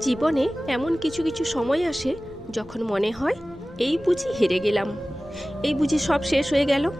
জীবনে এমন কিছু কিছু সময় আসে যখন মনে হয়, এই বুঝি হেরে গেলাম। এই বুঝি সব শেষ হয়ে গেল।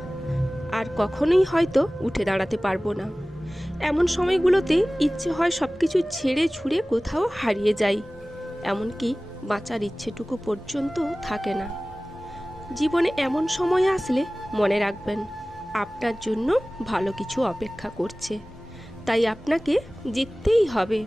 আর কখনোই হয়তো উঠে দাঁড়াতে পারব না। এমন সময়গুলোতে ইচ্ছে হয় সব কিছু ছেড়ে ছুঁড়ে কোথাও হারিয়ে যাই। এমনকি বাঁচার ইচ্ছেটুকু পর্যন্ত থাকে না। জীবনে এমন সময় আসলে মনে রাখবেন, আপনার জন্য ভালো কিছু অপেক্ষা করছে। তাই আপনাকে জিততেই হবে।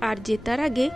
আর জেতার আগে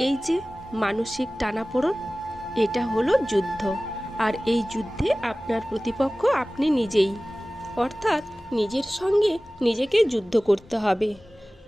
এই যে মানসিক টানাপোড়ন, এটা হলো যুদ্ধ। আর এই যুদ্ধে আপনার প্রতিপক্ষ আপনি নিজেই। অর্থাৎ নিজের সঙ্গে নিজেকে যুদ্ধ করতে হবে।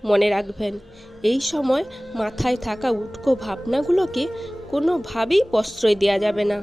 মনে রাখবেন, এই সময় মাথায় থাকা উটকো ভাবনাগুলোকে কোনোভাবেই প্রশ্রয় দেওয়া যাবে না।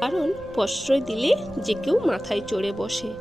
কারণ প্রশ্রয় দিলে যে কেউ মাথায় চড়ে বসে।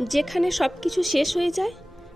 যেখানে সব কিছু শেষ হয়ে যায়,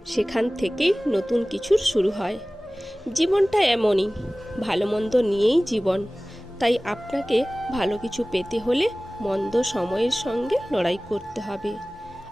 সেখান থেকেই নতুন কিছুর শুরু হয়। জীবনটা এমনই, ভালো মন্দ নিয়েই জীবন। তাই আপনাকে ভালো কিছু পেতে হলে মন্দ সময়ের সঙ্গে লড়াই করতে হবে।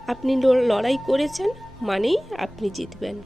আপনি লড়াই করেছেন মানেই আপনি জিতবেন।